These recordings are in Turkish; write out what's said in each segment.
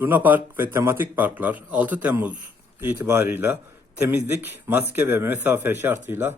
Luna Park ve tematik parklar 6 Temmuz itibarıyla temizlik, maske ve mesafe şartıyla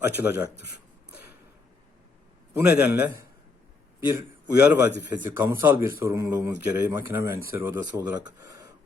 açılacaktır. Bu nedenle bir uyarı vazifesi, kamusal bir sorumluluğumuz gereği makine mühendisleri odası olarak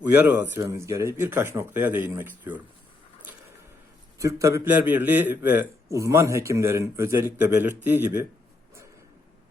uyarı vazifemiz gereği birkaç noktaya değinmek istiyorum. Türk Tabipler Birliği ve uzman hekimlerin özellikle belirttiği gibi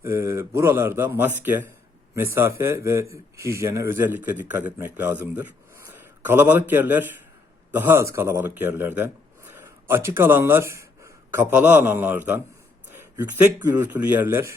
e, buralarda maske, mesafe ve hijyene özellikle dikkat etmek lazımdır. Kalabalık yerler daha az kalabalık yerlerden, açık alanlar kapalı alanlardan, yüksek gürültülü yerler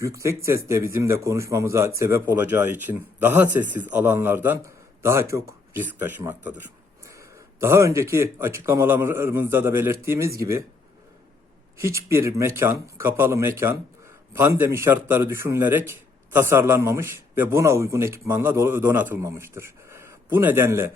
yüksek sesle bizim de konuşmamıza sebep olacağı için daha sessiz alanlardan daha çok risk taşımaktadır. Daha önceki açıklamalarımızda da belirttiğimiz gibi hiçbir mekan, kapalı mekan pandemi şartları düşünülerek tasarlanmamış ve buna uygun ekipmanla do- donatılmamıştır. Bu nedenle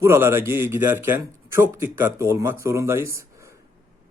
buralara gi- giderken çok dikkatli olmak zorundayız.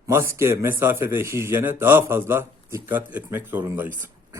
Maske, mesafe ve hijyene daha fazla dikkat etmek zorundayız.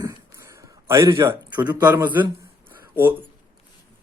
Ayrıca çocuklarımızın o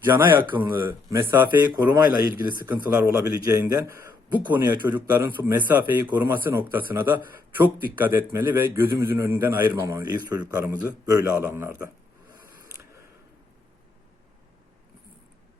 cana yakınlığı, mesafeyi korumayla ilgili sıkıntılar olabileceğinden bu konuya çocukların mesafeyi koruması noktasına da çok dikkat etmeli ve gözümüzün önünden ayırmamalıyız çocuklarımızı böyle alanlarda.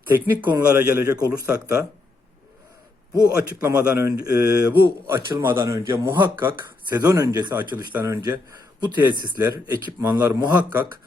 Teknik konulara gelecek olursak da bu açıklamadan önce, e, bu açılmadan önce muhakkak sezon öncesi açılıştan önce bu tesisler, ekipmanlar muhakkak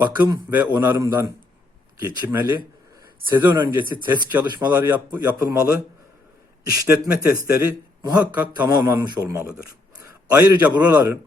bakım ve onarımdan geçirmeli. Sezon öncesi test çalışmaları yap- yapılmalı. İşletme testleri muhakkak tamamlanmış olmalıdır. Ayrıca buraların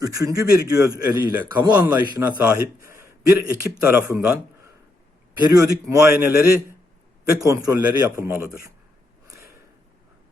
üçüncü bir göz eliyle kamu anlayışına sahip bir ekip tarafından periyodik muayeneleri ve kontrolleri yapılmalıdır.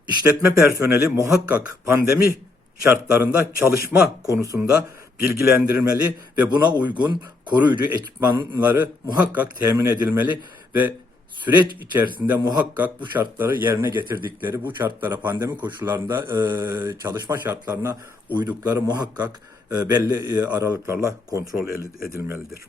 İşletme personeli muhakkak pandemi şartlarında çalışma konusunda bilgilendirilmeli ve buna uygun koruyucu ekipmanları muhakkak temin edilmeli ve süreç içerisinde muhakkak bu şartları yerine getirdikleri, bu şartlara pandemi koşullarında e, çalışma şartlarına uydukları muhakkak e, belli e, aralıklarla kontrol edilmelidir.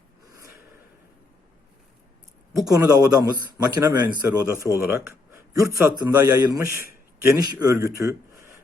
Bu konuda odamız makine mühendisleri odası olarak yurt satında yayılmış geniş örgütü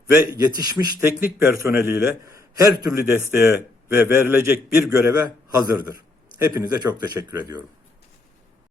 ve yetişmiş teknik personeliyle her türlü desteğe ve verilecek bir göreve hazırdır. Hepinize çok teşekkür ediyorum.